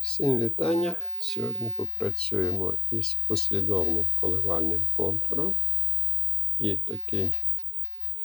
Всім вітання! Сьогодні попрацюємо із послідовним коливальним контуром. І такий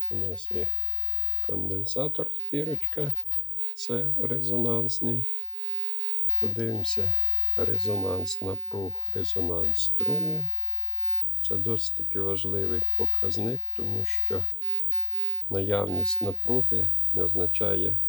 у нас є конденсатор збірочка, це резонансний. Подивимося резонанс напруг, резонанс струмів. Це досить таки важливий показник, тому що наявність напруги не означає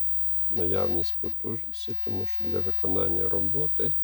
наявність потужності, тому що для виконання роботи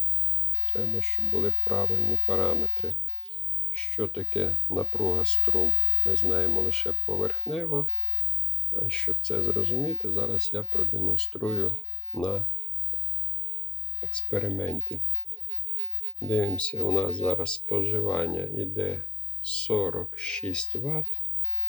треба, щоб були правильні параметри. Що таке напруга струм? Ми знаємо лише поверхнево. А щоб це зрозуміти, зараз я продемонструю на експерименті. Дивимося, у нас зараз споживання йде 46 Вт.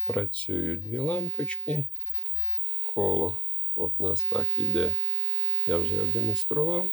Працюють дві лампочки. Коло От у нас так іде. Я вже його демонстрував.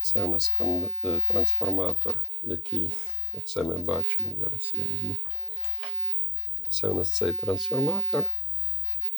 Це у нас е, трансформатор, який оце ми бачимо. Зараз я візьму. Це у нас цей трансформатор.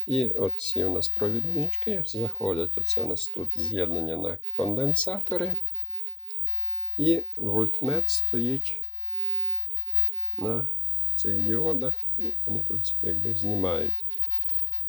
І оці у нас провіднички заходять. Оце у нас тут з'єднання на конденсатори. І вольтмет стоїть на цих діодах, і вони тут якби знімають.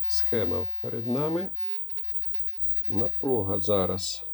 Схема перед нами. Напруга зараз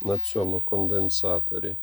на цьому конденсаторі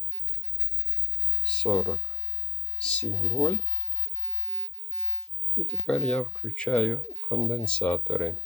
47 вольт. І тепер я включаю конденсатори.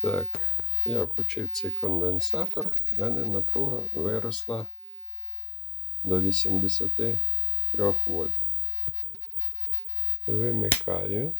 Так, я включив цей конденсатор. У мене напруга виросла до 83 вольт вимикаю.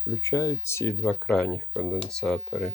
Включаю ці два крайніх конденсатори.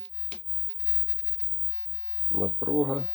Напруга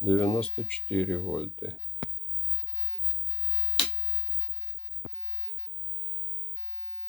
94 вольти.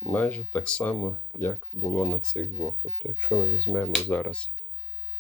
Майже так само, як було на цих двох. Тобто, якщо ми візьмемо зараз,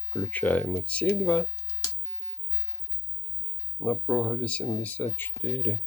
включаємо ці два, напруга 84.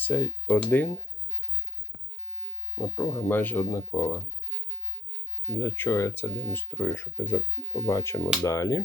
Цей один напруга майже однакова. Для чого я це демонструю, що ми побачимо далі.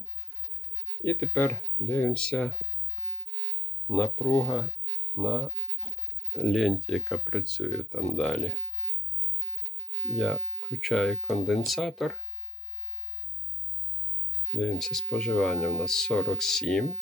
І тепер дивимося напруга на ленті, яка працює там далі. Я включаю конденсатор. Дивимося, споживання у нас 47.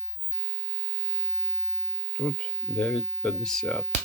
Тут 9,50.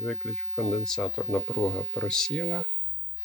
Виключу конденсатор, напруга просіла,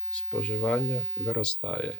споживання виростає.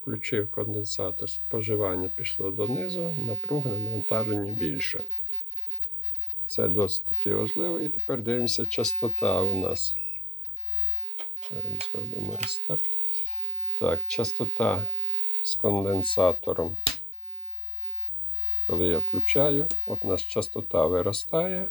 Включив конденсатор, споживання пішло донизу, напруга на навантаженні більше. Це досить таки важливо. І тепер дивимося, частота у нас. Так, зробимо рестарт. Так, частота з конденсатором коли я включаю, от у нас частота виростає.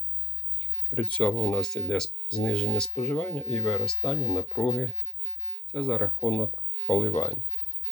При цьому у нас йде зниження споживання і виростання напруги. Це за рахунок коливань.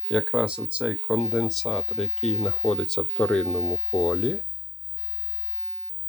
Якраз оцей конденсатор, який знаходиться в вторинному колі,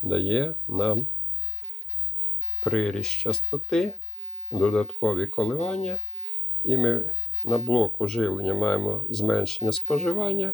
дає нам приріст частоти, додаткові коливання. І ми на блоку живлення маємо зменшення споживання.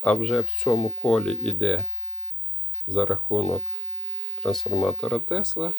А вже в цьому колі йде за рахунок трансформатора Тесла.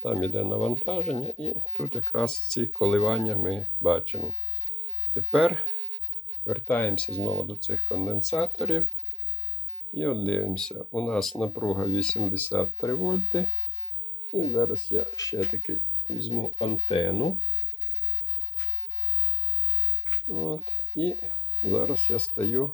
Там йде навантаження, і тут якраз ці коливання ми бачимо. Тепер вертаємося знову до цих конденсаторів. І от дивимося, у нас напруга 83 вольти. І зараз я ще таки візьму антенну. От, І зараз я стаю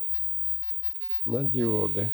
на діоди.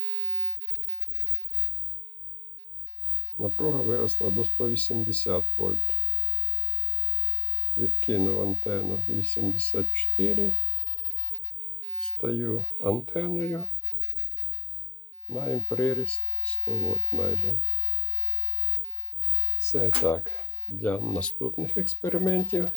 Напруга виросла до 180 вольт. Відкинув антенну 84. Стаю антеною. Маємо приріст 100 вольт майже. Це так для наступних експериментів.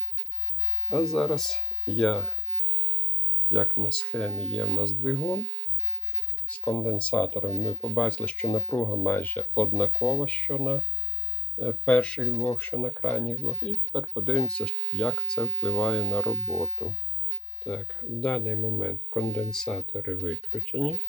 А зараз я, як на схемі є в нас двигун з конденсатором ми побачили, що напруга майже однакова, що на е, перших двох, що на крайніх двох. І тепер подивимося, як це впливає на роботу. Так, в даний момент конденсатори виключені,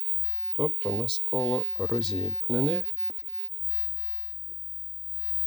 тобто у нас коло розімкнене.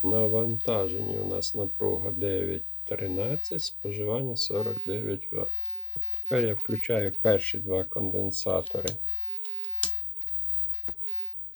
Навантажені у нас напруга 9,13, споживання 49 Вт. Тепер я включаю перші два конденсатори.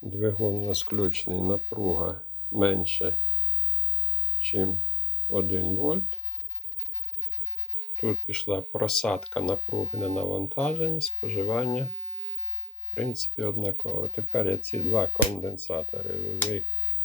Двигун у нас включений, напруга менше, ніж 1 вольт. Тут пішла просадка напруги на навантаженні, споживання, в принципі, однаково. Тепер я ці два конденсатори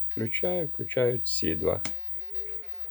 виключаю, включаю ці два.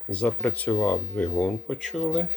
Запрацював двигун, почули.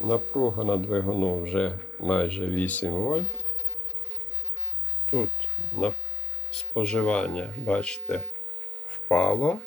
Напруга на двигуну вже майже 8 вольт. Тут на споживання, бачите, впало.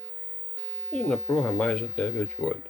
І напруга майже 9 вольт.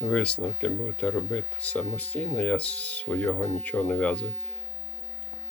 Висновки будете робити самостійно, я свого нічого не в'язую.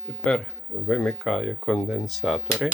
Тепер вимикаю конденсатори.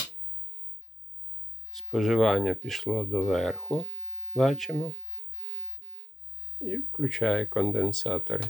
Споживання пішло доверху, бачимо. І включаю конденсатори.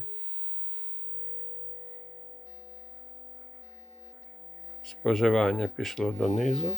Споживання пішло донизу.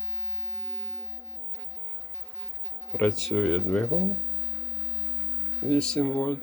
Працює двигун 8 вольт.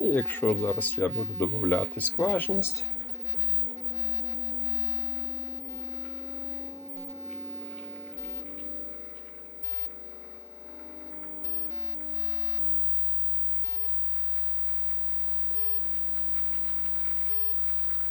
І якщо зараз я буду додати скважність,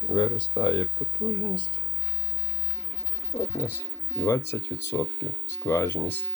виростає потужність. От у нас 20% скважність.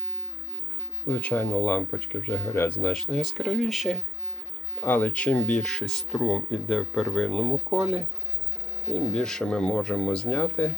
Звичайно, лампочки вже горять значно яскравіші, але чим більший струм іде в первинному колі, тим більше ми можемо зняти.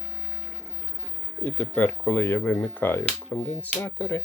І тепер, коли я вимикаю конденсатори,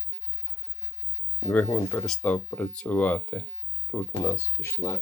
двигун перестав працювати. Тут у нас пішла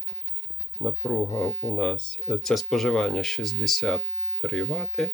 напруга у нас це споживання 63 Вт.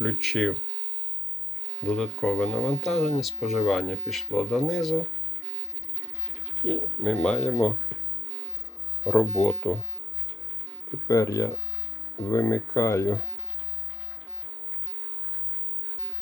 Включив додаткове навантаження, споживання пішло донизу. І ми маємо роботу. Тепер я вимикаю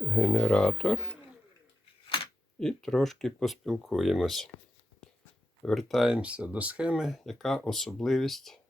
генератор і трошки поспілкуємось. Вертаємося до схеми, яка особливість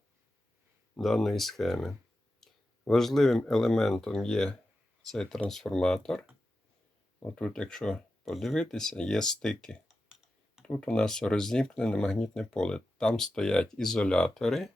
даної схеми. Важливим елементом є цей трансформатор. Отут, якщо подивитися, є стики. Тут у нас розімкнене магнітне поле. Там стоять ізолятори,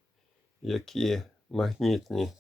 які магнітні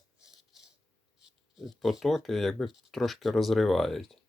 потоки якби трошки розривають.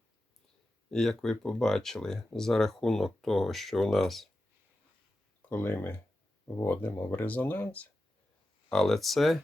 І як ви побачили, за рахунок того, що у нас, коли ми вводимо в резонанс, але це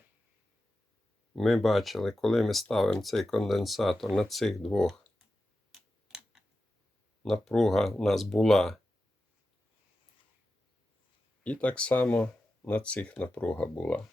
ми бачили, коли ми ставимо цей конденсатор на цих двох напруга у нас була. І так само на цих напруга була.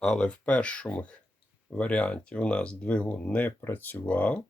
Але в першому варіанті у нас двигун не працював.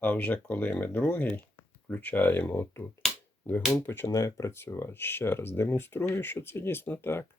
А вже коли ми другий включаємо отут, двигун починає працювати. Ще раз демонструю, що це дійсно так.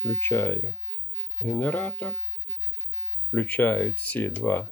Включаю генератор. Включаю ці два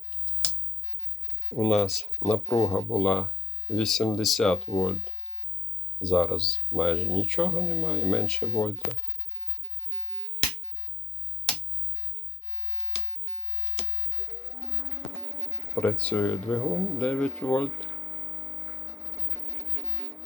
у нас напруга була 80 вольт. Зараз майже нічого немає, менше вольта. Працює двигун 9 вольт.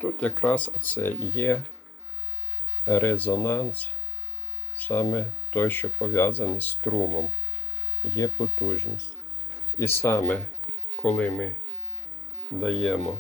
Тут якраз це є резонанс, саме той, що пов'язаний з струмом, є потужність. І саме коли ми даємо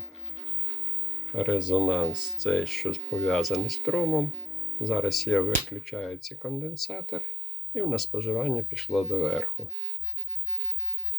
резонанс, цей що пов'язаний з струмом, зараз я виключаю ці конденсатори, і в нас споживання пішло доверху.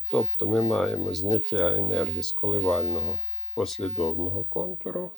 Тобто ми маємо зняття енергії з коливального послідовного контуру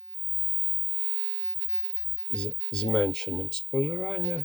з зменшенням споживання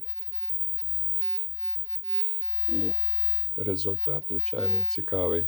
і результат, звичайно, цікавий.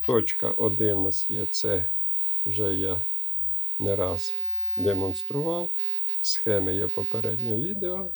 Точка 1 у нас є, це вже я не раз демонстрував. Схеми є попереднього відео.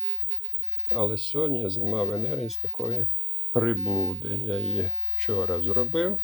Але сьогодні я знімав енергію з такої приблуди. Я її вчора зробив,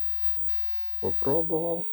попробував.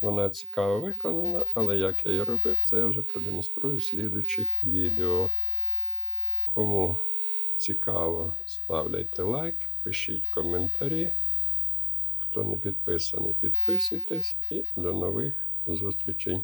Вона цікаво виконана, але як я її робив, це я вже продемонструю в слідучих відео. Кому цікаво, ставляйте лайк, пишіть коментарі. Хто не підписаний, підписуйтесь і до нових зустрічей.